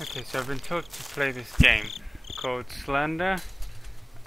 Okay, so I've been told to play this game called Slender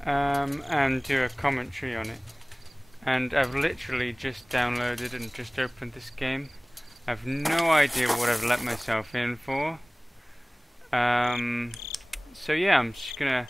um, and do a commentary on it. And I've literally just downloaded and just opened this game. I've no idea what I've let myself in for. Um, so yeah, I'm just gonna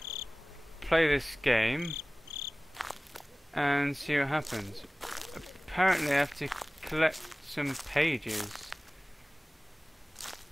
play this game and see what happens. Apparently I have to collect some pages.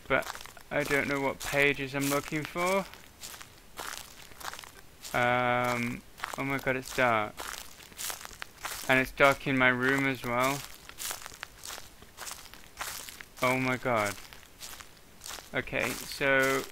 But I don't know what pages I'm looking for. Um, oh my god, it's dark. And it's dark in my room as well. Oh my god. Okay, so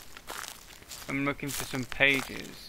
I'm looking for some pages.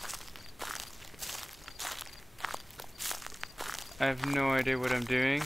I have no idea what I'm doing.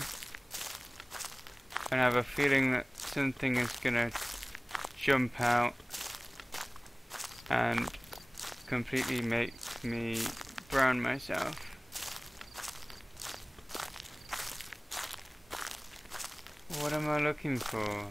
And I have a feeling that something is gonna jump out and completely make me brown myself. What am I looking for?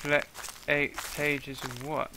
Collect eight pages of what?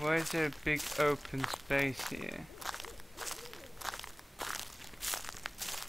Why is there a big open space here?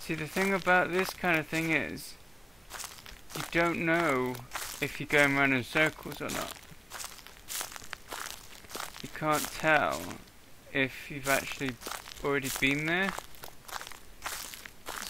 See, the thing about this kind of thing is, you don't know if you're going around in circles or not. You can't tell if you've actually already been there.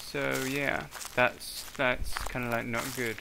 So yeah, that's that's kind of like not good.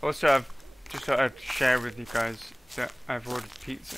Also, I've just thought I'd share with you guys that I've ordered pizza.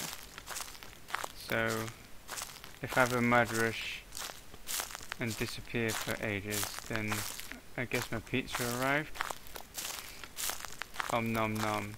So if I have a mad rush and disappear for ages, then I guess my pizza arrived. Om nom nom.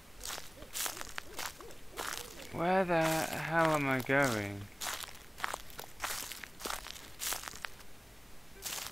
Where the hell am I going?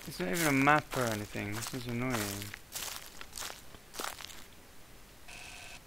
It's not even a map or anything, this is annoying.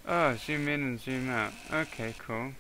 Oh, zoom in and zoom out. Okay, cool.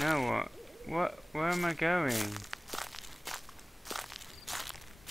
Now what? What? Where am I going?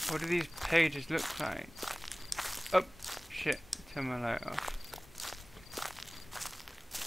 What do these pages look like? Oh, shit. Turn my light off.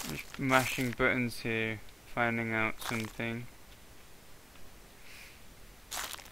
Just mashing buttons here, finding out something.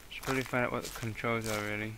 Should probably find out what the controls are really.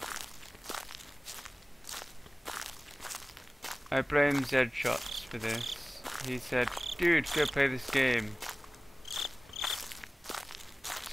I blame Zed Shots for this. He said, dude, go play this game.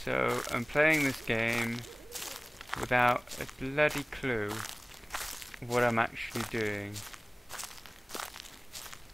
So, I'm playing this game without a bloody clue what I'm actually doing.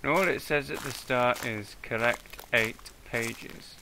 And all it says at the start is collect 8 pages.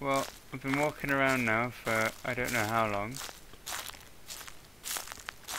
Well, I've been walking around now for I don't know how long.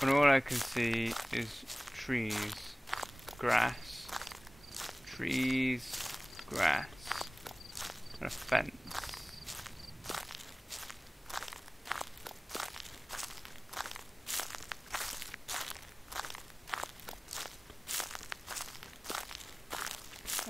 And all I can see is trees, grass, trees, grass, and a fence.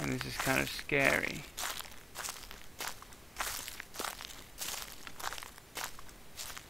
And this is kind of scary.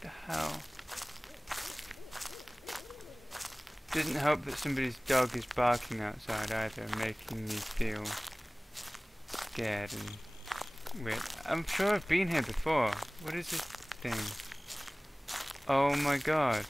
the hell? Doesn't help that somebody's dog is barking outside either, making me feel scared and weird. I'm sure I've been here before. What is this thing? Oh my god.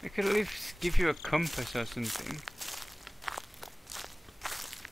They could at least give you a compass or something.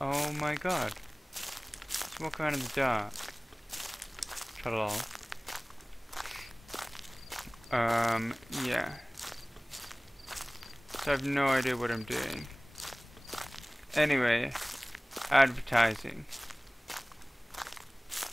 Oh my god. Let's walk around in the dark. Hello. Um, yeah. So I have no idea what I'm doing. Anyway, advertising.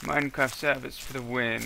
Minecraft service for the win.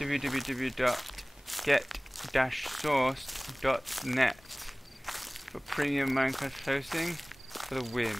www.get-source.net for premium Minecraft hosting for the win.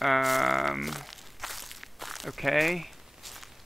Um, okay.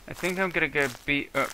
I think I'm gonna go beat up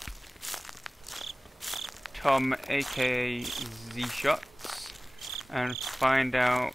Tom, aka Z Shots, and find out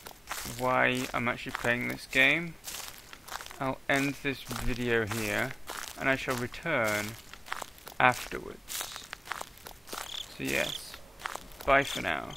why I'm actually playing this game, I'll end this video here and I shall return afterwards. So yes, bye for now.